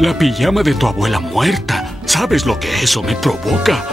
La pijama de tu abuela muerta. ¿Sabes lo que eso me provoca?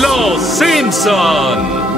Los Simpson.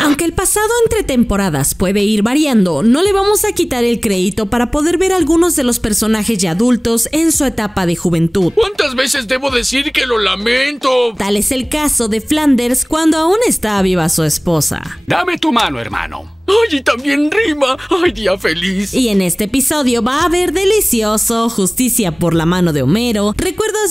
Aunque el pasado entre temporadas puede ir variando, no le vamos a quitar el crédito para poder ver algunos de los personajes ya adultos en su etapa de juventud. ¿Cuántas veces debo decir que lo lamento? Tal es el caso de Flanders cuando aún está viva su esposa. Dame tu mano, hermano. ¡Ay, y también rima! ¡Ay, día feliz! Y en este episodio va a haber delicioso, justicia por la mano de Homero, recuerdos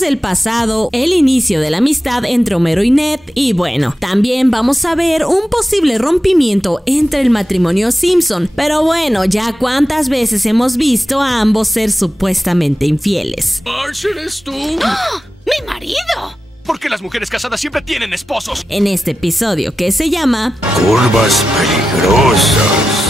del pasado, el inicio de la amistad entre Homero y Ned, y bueno, también vamos a ver un posible rompimiento entre el matrimonio Simpson. Pero bueno, ya cuántas veces hemos visto a ambos ser supuestamente infieles. Marsh, ¿eres tú? ¡Mi marido! Porque las mujeres casadas siempre tienen esposos. En este episodio que se llama Curvas peligrosas.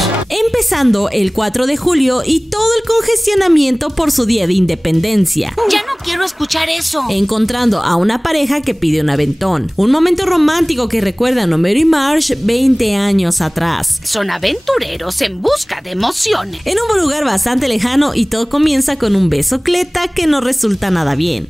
Empezando el 4 de julio y todo el congestionamiento por su día de independencia. Ya no quiero escuchar eso. Encontrando a una pareja que pide un aventón. Un momento romántico que recuerda a Homero y Marsh 20 años atrás. Son aventureros en busca de emociones. En un lugar bastante lejano y todo comienza con un beso cleta que no resulta nada bien.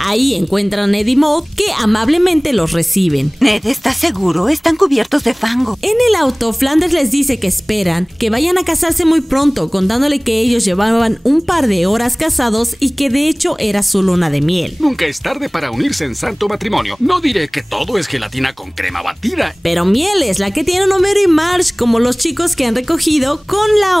Ahí encuentran a Ned y Maud que amablemente los reciben. Ned, ¿estás seguro? Están cubiertos de fango. En el auto, Flanders les dice que esperan que vayan a casarse muy pronto, contándole que ellos llevaban un par de horas casados y que de hecho era su luna de miel. Nunca es tarde para unirse en santo matrimonio. No diré que todo es gelatina con crema batida. Pero miel es la que tienen Homero y Marsh como los chicos que han recogido con la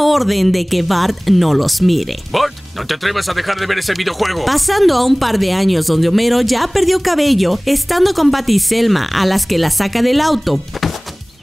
orden de que Bart no los mire. Bart, no te atrevas a dejar de ver ese videojuego. Pasando a un par de años donde Homero ya perdió cabello, estando con Patty y Selma, a las que la saca del auto.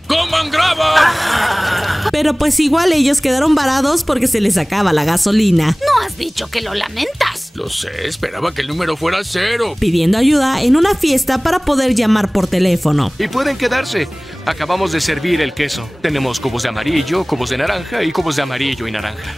¡Coman grava! Pero pues igual ellos quedaron varados porque se les acaba la gasolina, ¿No has dicho que lo lamentas? Lo sé, esperaba que el número fuera cero. pidiendo ayuda en una fiesta para poder llamar por teléfono. Y pueden quedarse. Acabamos de servir el queso. Tenemos cubos de amarillo, cubos de naranja y cubos de amarillo y naranja.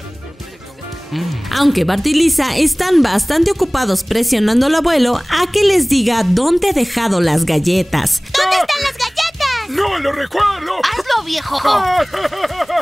Aunque Bart y Lisa están bastante ocupados presionando al abuelo a que les diga dónde ha dejado las galletas. ¿Dónde están las galletas? ¡No lo recuerdo! Hazlo, viejo.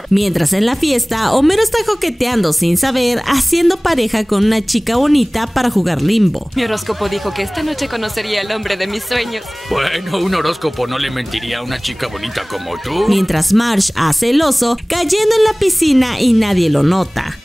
Mientras en la fiesta, Homero está coqueteando sin saber, haciendo pareja con una chica bonita para jugar limbo. Mi horóscopo dijo que esta noche conocería al hombre de mis sueños. Bueno, un horóscopo no le mentiría a una chica bonita como tú. Mientras Marsh hace el oso, cayendo en la piscina y nadie lo nota.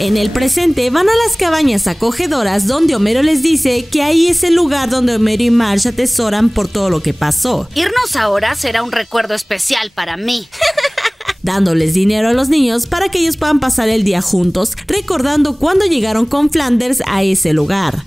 En el presente van a las cabañas acogedoras donde Homero les dice que ahí es el lugar donde Homero y Marsh atesoran por todo lo que pasó, Irnos ahora será un recuerdo especial para mí. dándoles dinero a los niños para que ellos puedan pasar el día juntos, recordando cuando llegaron con Flanders a ese lugar.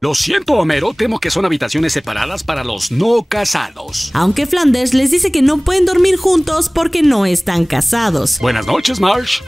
Lo siento, Homero. Temo que son habitaciones separadas para los no casados. Aunque Flanders les dice que no pueden dormir juntos porque no están casados, Buenas noches, Marsh.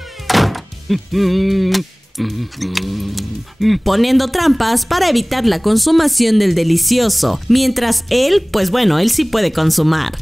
Poniendo trampas para evitar la consumación del delicioso, mientras él, pues bueno, él sí puede consumar.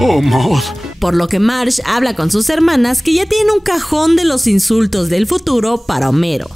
Oh, Maud. Por lo que Marsh habla con sus hermanas que ya tienen un cajón de los insultos del futuro para Homero.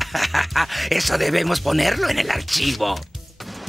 Eso debemos ponerlo en el archivo.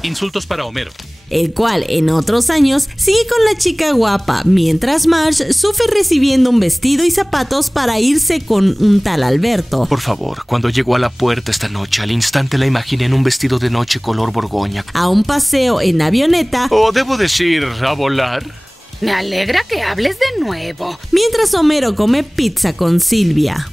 Insultos para Homero. El cual en otros años sigue con la chica guapa, mientras Marge sufre recibiendo un vestido y zapatos para irse con un tal Alberto. Por favor, cuando llegó a la puerta esta noche, al instante la imaginé en un vestido de noche color borgoña. A un paseo en avioneta, O debo decir, a volar. Me alegra que hables de nuevo. mientras Homero come pizza con Silvia.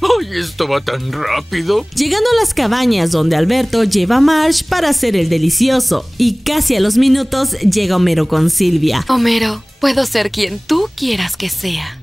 ¡Ay, esto va tan rápido! Llegando a las cabañas donde Alberto lleva a Marge para hacer el delicioso, y casi a los minutos llega Homero con Silvia. Homero, puedo ser quien tú quieras que sea.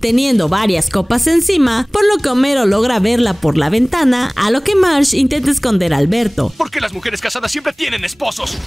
teniendo varias copas encima, por lo que Homero logra verla por la ventana, a lo que Marge intenta esconder a Alberto, Porque las mujeres casadas siempre tienen esposos.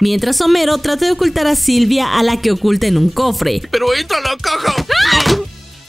Mientras Homero trata de ocultar a Silvia a la que oculta en un cofre. Pero entra a la caja.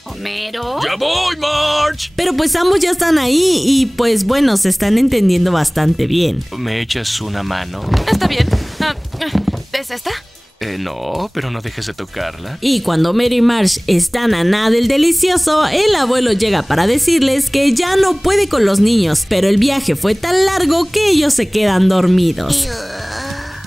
Homero. ¡Ya voy, March! Pero pues ambos ya están ahí y pues bueno, se están entendiendo bastante bien. ¿Me echas una mano? Está bien. Ah, ah, ¿Es esta? Eh, no, pero no dejes de tocarla. Y cuando Homero y Marge están a nada del delicioso, el abuelo llega para decirles que ya no puede con los niños, pero el viaje fue tan largo que ellos se quedan dormidos.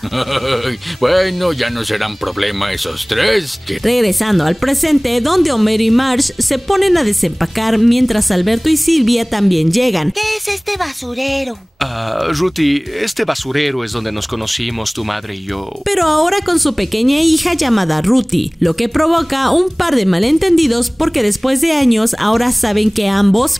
bueno, ya no serán problema esos tres. Regresando al presente, donde Homero y Marge se ponen a desempacar mientras Alberto y Silvia también llegan. ¿Qué es este basurero? Ah, Ruthie, este basurero es donde nos conocimos tu madre y yo. Pero ahora con su pequeña hija llamada Ruthie, lo que provoca un par de malentendidos porque después de años ahora saben que ambos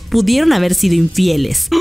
pudieron haber sido infieles.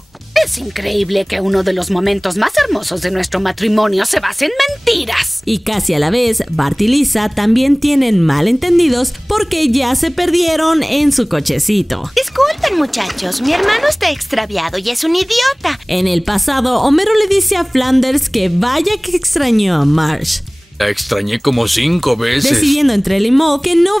Es increíble que uno de los momentos más hermosos de nuestro matrimonio se base en mentiras. Y casi a la vez, Bart y Lisa también tienen malentendidos porque ya se perdieron en su cochecito. Disculpen muchachos, mi hermano está extraviado y es un idiota. En el pasado, Homero le dice a Flanders que vaya que extrañó a Marsh. La extrañé como cinco veces. Decidiendo entre él y Maud que no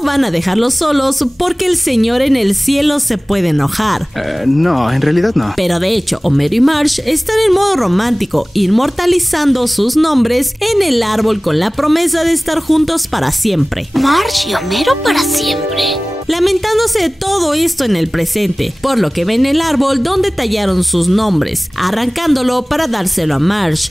van a dejarlos solos porque el señor en el cielo se puede enojar. Eh, no, en realidad no. Pero de hecho, Homero y Marsh están en modo romántico, inmortalizando sus nombres en el árbol con la promesa de estar juntos para siempre. Marsh y Homero para siempre lamentándose de todo esto en el presente, por lo que ven el árbol donde tallaron sus nombres, arrancándolo para dárselo a Marsh.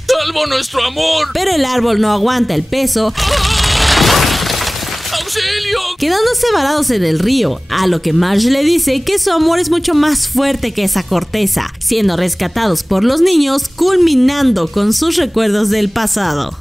¡Salvo nuestro amor! Pero el árbol no aguanta el peso. ¡Auxilio! Quedándose varados en el río, a lo que Marsh le dice que su amor es mucho más fuerte que esa corteza, siendo rescatados por los niños, culminando con sus recuerdos del pasado.